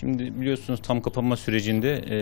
Şimdi biliyorsunuz tam kapanma sürecinde e,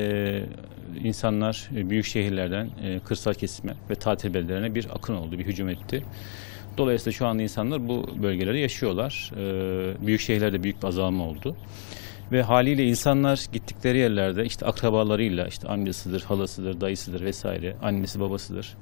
insanlar e, büyük şehirlerden e, kırsal kesime ve tatil beldelerine bir akın oldu, bir hücum etti. Dolayısıyla şu anda insanlar bu bölgelerde yaşıyorlar. E, büyük şehirlerde büyük bir azalma oldu. Ve haliyle insanlar gittikleri yerlerde işte akrabalarıyla, işte amcasıdır, halasıdır, dayısıdır vesaire, annesi babasıdır.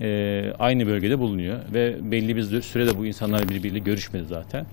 e, aynı bölgede bulunuyor ve belli bir sürede bu insanlar birbiriyle görüşmedi zaten.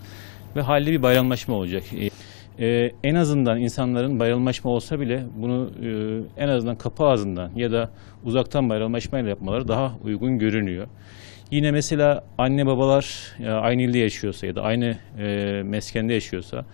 Ve haliyle bir bayramlaşma olacak. E, en azından insanların bayramlaşma olsa bile bunu e, en azından kapı ağzından ya da uzaktan bayramlaşmayla yapmaları daha uygun görünüyor. Yine mesela anne babalar e, aynı ilde yaşıyorsa ya da aynı e, meskende yaşıyorsa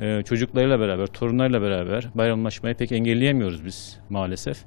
e, çocuklarıyla beraber, torunlarıyla beraber bayramlaşmayı pek engelleyemiyoruz biz maalesef.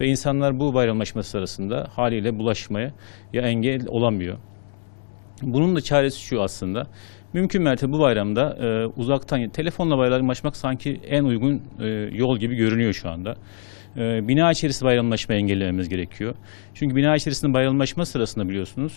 Ve insanlar bu bayramlaşması sırasında haliyle bulaşmaya ya engel olamıyor. Bunun da çaresi şu aslında. Mümkün mertebe bu bayramda e, uzaktan telefonla bayramlaşmak sanki en uygun e, yol gibi görünüyor şu anda. E, bina içerisinde bayramlaşma engellememiz gerekiyor. Çünkü bina içerisinde bayramlaşma sırasında biliyorsunuz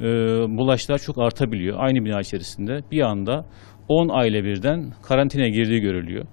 e, bulaşlar çok artabiliyor. Aynı bina içerisinde bir anda 10 aile birden karantinaya girdiği görülüyor.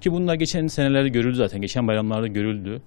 Ki bunlar geçen senelerde görüldü zaten. Geçen bayramlarda görüldü.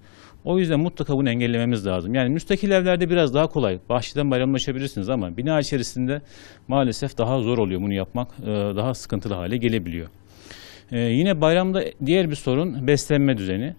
O yüzden mutlaka bunu engellememiz lazım. Yani müstakil evlerde biraz daha kolay. Bahçeden bayramlaşabilirsiniz ama bina içerisinde maalesef daha zor oluyor bunu yapmak. e, Daha sıkıntılı hale gelebiliyor. E, Yine bayramda diğer bir sorun beslenme düzeni.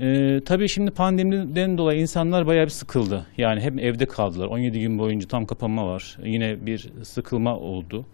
E, tabii şimdi pandemiden dolayı insanlar bayağı bir sıkıldı. Yani hep evde kaldılar. 17 gün boyunca tam kapanma var. Yine bir sıkılma oldu.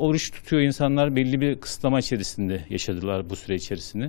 Oruç tutuyor insanlar belli bir kısıtlama içerisinde yaşadılar bu süre içerisinde.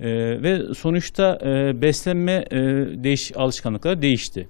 Ee, ve sonuçta e, beslenme e, değiş alışkanlıkları değişti.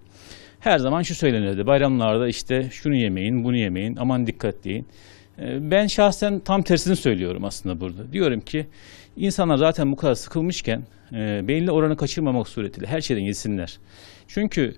Her zaman şu söylenirdi bayramlarda işte şunu yemeyin bunu yemeyin aman dikkat deyin. Ee, ben şahsen tam tersini söylüyorum aslında burada. Diyorum ki insanlar zaten bu kadar sıkılmışken e, belli oranı kaçırmamak suretiyle her şeyden yesinler. Çünkü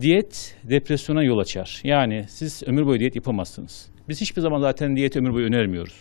diyet depresyona yol açar. Yani siz ömür boyu diyet yapamazsınız. Biz hiçbir zaman zaten diyet ömür boyu önermiyoruz.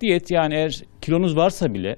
Diyet yani eğer kilonuz varsa bile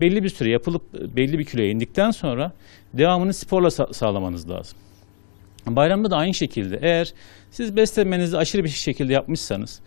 belli bir süre yapılıp belli bir kiloya indikten sonra devamını sporla sa- sağlamanız lazım. Bayramda da aynı şekilde eğer siz beslenmenizi aşırı bir şekilde yapmışsanız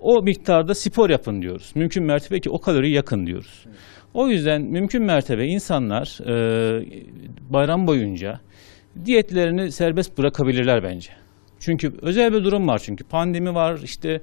o miktarda spor yapın diyoruz. Mümkün mertebe ki o kaloriyi yakın diyoruz. O yüzden mümkün mertebe insanlar e, bayram boyunca diyetlerini serbest bırakabilirler bence. Çünkü özel bir durum var çünkü pandemi var işte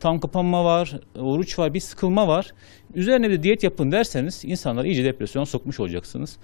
tam kapanma var, oruç var, bir sıkılma var. Üzerine bir diyet yapın derseniz insanlar iyice depresyona sokmuş olacaksınız.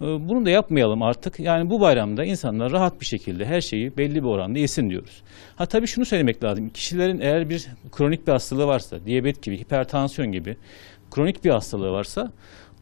Ee, Bunu da yapmayalım artık. Yani bu bayramda insanlar rahat bir şekilde her şeyi belli bir oranda yesin diyoruz. Ha tabii şunu söylemek lazım. Kişilerin eğer bir kronik bir hastalığı varsa, diyabet gibi, hipertansiyon gibi kronik bir hastalığı varsa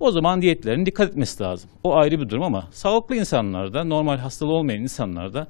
o zaman diyetlerine dikkat etmesi lazım. O ayrı bir durum ama sağlıklı insanlarda, normal hastalığı olmayan insanlarda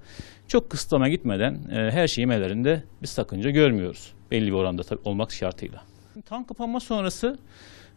çok kısıtlama gitmeden e, her şeyi yemelerinde bir sakınca görmüyoruz. Belli bir oranda tabii olmak şartıyla. Tam kapanma sonrası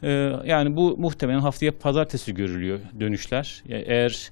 e, yani bu muhtemelen haftaya pazartesi görülüyor dönüşler. Ya Eğer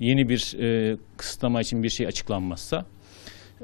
yeni bir e, kısıtlama için bir şey açıklanmazsa.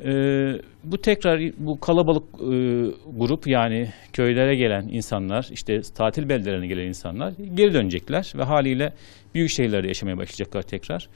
E, bu tekrar bu kalabalık e, grup yani köylere gelen insanlar işte tatil beldelerine gelen insanlar geri dönecekler ve haliyle büyük şehirlerde yaşamaya başlayacaklar tekrar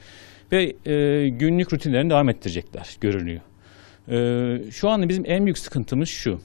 ve e, günlük rutinlerini devam ettirecekler görünüyor. E, şu anda bizim en büyük sıkıntımız şu.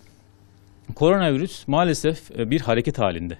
Koronavirüs maalesef e, bir hareket halinde.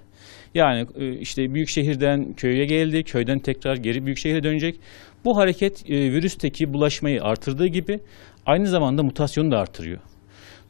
Yani e, işte büyük şehirden köye geldi, köyden tekrar geri büyük şehre dönecek. Bu hareket e, virüsteki bulaşmayı artırdığı gibi aynı zamanda mutasyonu da artırıyor.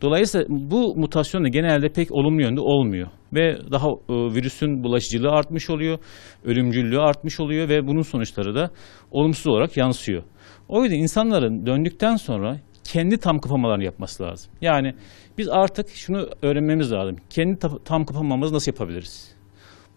Dolayısıyla bu mutasyon da genelde pek olumlu yönde olmuyor ve daha e, virüsün bulaşıcılığı artmış oluyor, ölümcüllüğü artmış oluyor ve bunun sonuçları da olumsuz olarak yansıyor. O yüzden insanların döndükten sonra kendi tam kapamalarını yapması lazım. Yani biz artık şunu öğrenmemiz lazım. Kendi ta- tam kapamamızı nasıl yapabiliriz?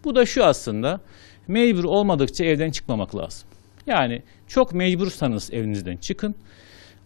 Bu da şu aslında mecbur olmadıkça evden çıkmamak lazım. Yani çok mecbursanız evinizden çıkın.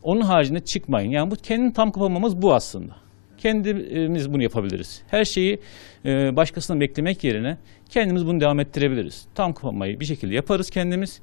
Onun haricinde çıkmayın. Yani bu kendi tam kapamamız bu aslında. Kendimiz bunu yapabiliriz. Her şeyi e, başkasından beklemek yerine kendimiz bunu devam ettirebiliriz. Tam kapanmayı bir şekilde yaparız kendimiz.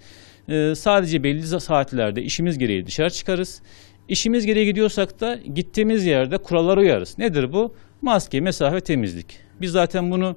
E, sadece belli saatlerde işimiz gereği dışarı çıkarız. İşimiz gereği gidiyorsak da gittiğimiz yerde kurallara uyarız. Nedir bu? Maske, mesafe, temizlik. Biz zaten bunu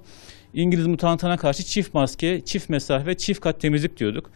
İngiliz mutantana karşı çift maske, çift mesafe, çift kat temizlik diyorduk.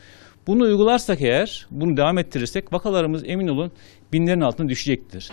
Bunu uygularsak eğer, bunu devam ettirirsek vakalarımız emin olun binlerin altına düşecektir.